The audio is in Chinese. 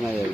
那也